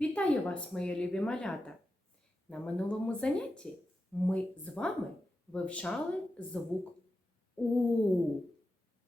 Вітаю вас, мої любі малята! На минулому занятті ми з вами вивчали звук У.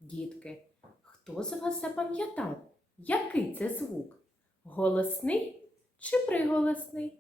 Дітки, хто з вас запам'ятав, який це звук? Голосний чи приголосний?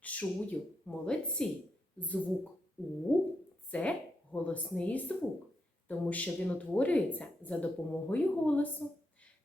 Чую, молодці. Звук У це голосний звук, тому що він утворюється за допомогою голосу.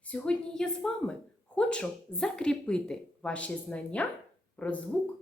Сьогодні я з вами хочу закріпити ваші знання про звук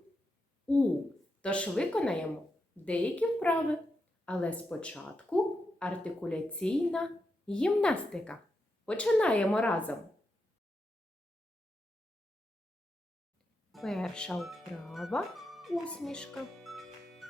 У. Тож виконаємо деякі вправи. Але спочатку артикуляційна гімнастика. Починаємо разом. Перша вправа усмішка.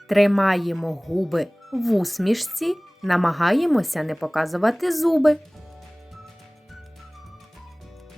Тримаємо губи в усмішці, намагаємося не показувати зуби.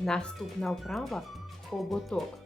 Наступна вправа хоботок.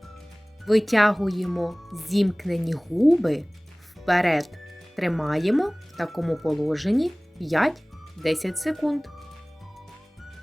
Витягуємо зімкнені губи вперед. Тримаємо в такому положенні 5-10 секунд.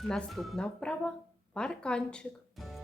Наступна вправа парканчик.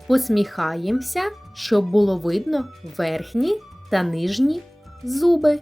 Посміхаємося, щоб було видно верхні та нижні зуби.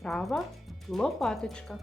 Вправа лопаточка.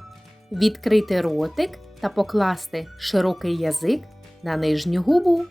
Відкрити ротик та покласти широкий язик на нижню губу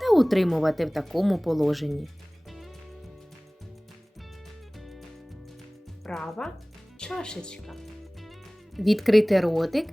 та утримувати в такому положенні. Вправа чашечка. Відкрити ротик,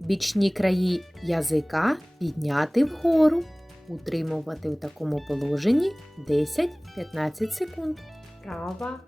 бічні краї язика підняти вгору, утримувати в такому положенні 10-15 секунд. Вправа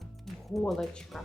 голочка.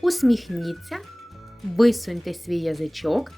Усміхніться, висуньте свій язичок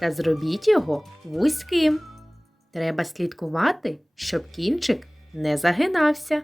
та зробіть його вузьким. Треба слідкувати, щоб кінчик не загинався.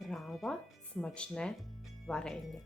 Вправа смачне варення.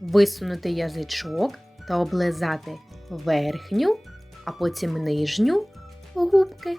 Висунути язичок та облизати верхню, а потім нижню губки.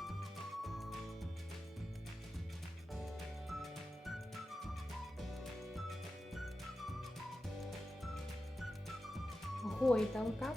Гойдалка.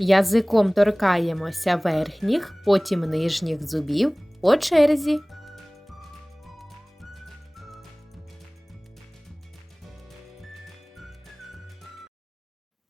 Язиком торкаємося верхніх, потім нижніх зубів по черзі.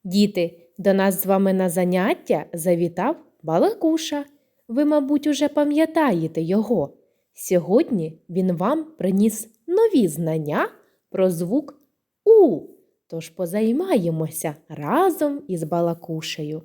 Діти, до нас з вами на заняття завітав Балакуша. Ви, мабуть, уже пам'ятаєте його. Сьогодні він вам приніс нові знання про звук У. Тож позаймаємося разом із Балакушею.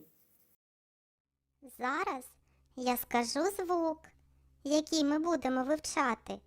Зараз я скажу звук, який ми будемо вивчати,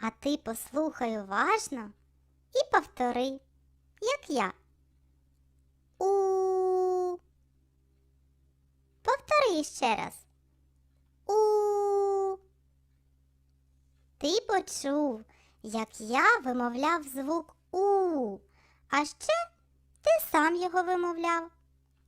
а ти послухай уважно і повтори, як я. У. Повтори ще раз. У. Ти почув, як я вимовляв звук У. А ще ти сам його вимовляв,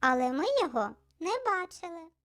але ми його не бачили.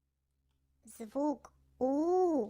Звук У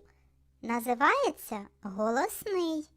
називається голосний,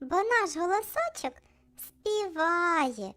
бо наш голосочок співає,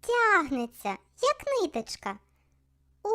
тягнеться, як ниточка. У.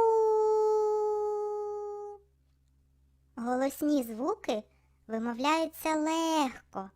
Голосні звуки вимовляються легко.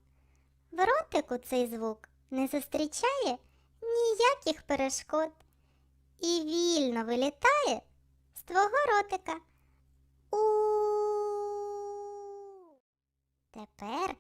В ротику цей звук не зустрічає ніяких перешкод і вільно вилітає з твого ротика. У. Тепер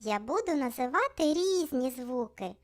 я буду називати різні звуки,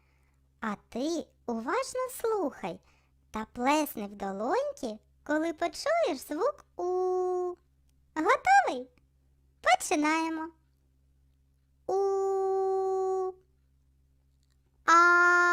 а ти уважно слухай та плесни в долоньки, коли почуєш звук У. Готовий? Починаємо. У. А.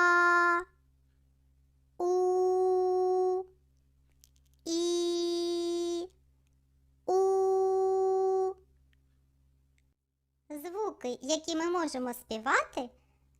Звуки, які ми можемо співати,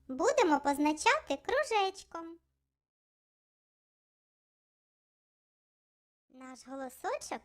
будемо позначати кружечком. Наш голосочок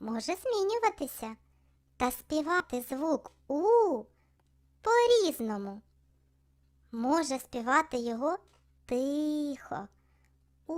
може змінюватися та співати звук У по-різному. Може співати його тихо. У.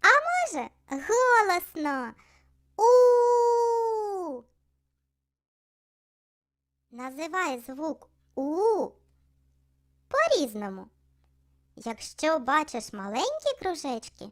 А може голосно. У. Називай звук У по-різному. Якщо бачиш маленькі кружечки,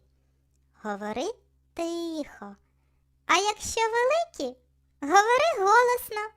говори тихо. А якщо великі, говори голосно.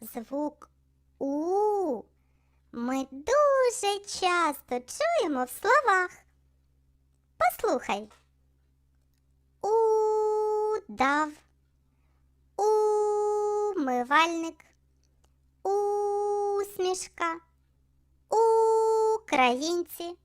Звук У ми дуже часто чуємо в словах. Послухай. Удав, умивальник, усмішка, українці.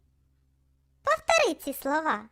Повтори ці слова.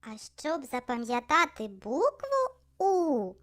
А щоб запам'ятати букву У,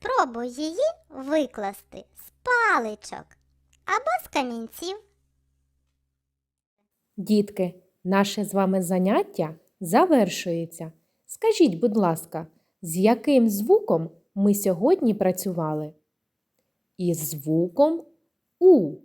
спробуй її викласти з паличок або з камінців. Дітки, наше з вами заняття завершується. Скажіть, будь ласка, з яким звуком ми сьогодні працювали? Із звуком У.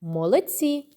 Молодці!